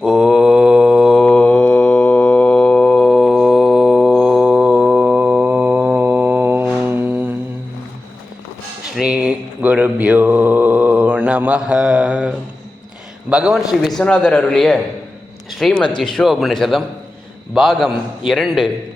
ஓம் ஸ்ரீ குருபியோ நம பகவான் ஸ்ரீ விஸ்வநாதர் அருளிய ஸ்ரீமத் விஸ்வோபனிஷதம் பாகம் இரண்டு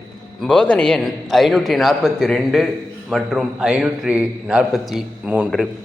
போதனை எண் ஐநூற்றி நாற்பத்தி ரெண்டு மற்றும் ஐநூற்றி நாற்பத்தி மூன்று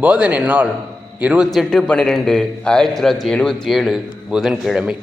போதனை நாள் இருபத்தெட்டு பன்னிரெண்டு ஆயிரத்தி தொள்ளாயிரத்தி எழுபத்தி ஏழு புதன்கிழமை.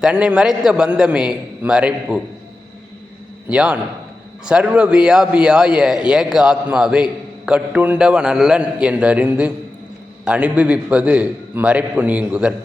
தன்னை மறைத்த பந்தமே மறைப்பு. யான் சர்வ வியாபியாய ஏக ஆத்மாவே கட்டுண்டவனல்லன் என்றறிந்து அனுபவிப்பது மறைப்பு நீங்குதல்.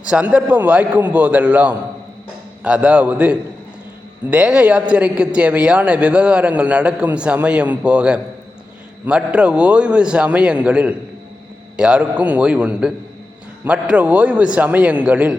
சந்தர்ப்பம் வாய்க்கும் போதெல்லாம் அதாவது தேக யாத்திரைக்கு தேவையான விவகாரங்கள் நடக்கும் சமயம் போக மற்ற ஓய்வு சமயங்களில் யாருக்கும் ஓய்வுண்டு? மற்ற ஓய்வு சமயங்களில்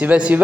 சிவசிவ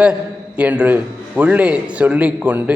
என்று உள்ளே சொல்லிக்கொண்டு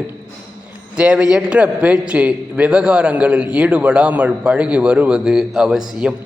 தேவையற்ற பேச்சு விவகாரங்களில் ஈடுபடாமல் பழகி வருவது அவசியம்.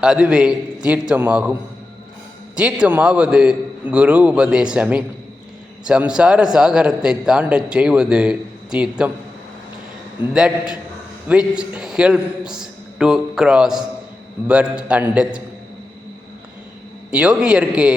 அதுவே தீர்த்தமாகும். தீர்த்தமாவது குரு உபதேசமே. சம்சார சாகரத்தை தாண்டச் செய்வது தீர்த்தம். That which helps to cross birth and death யோகியர்க்கே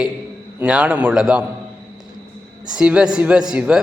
ஞானம் உள்ளதாம் சிவ சிவ சிவ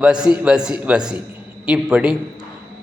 வசி வசி வசி. இப்படி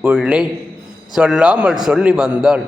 உள்ளே சொல்லாமல் சொல்லி வந்தால்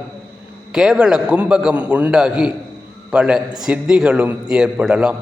கேவல கும்பகம் உண்டாகி பல சித்திகளும் ஏற்படலாம்.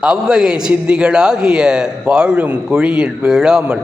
அவ்வகை சித்திகளாகிய பாழும் குழியில் விழாமல்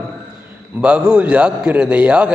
பகு ஜாக்கிரதையாக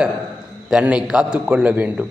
தன்னை காத்துக்கொள்ள வேண்டும்.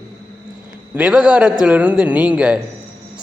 விவகாரத்திலிருந்து நீங்க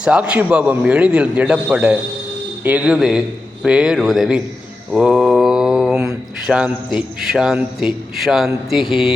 சாட்சி பாவம் எளிதில் திடப்பட எகுது பேருதவி ஓம் சாந்தி சாந்தி சாந்திஹி.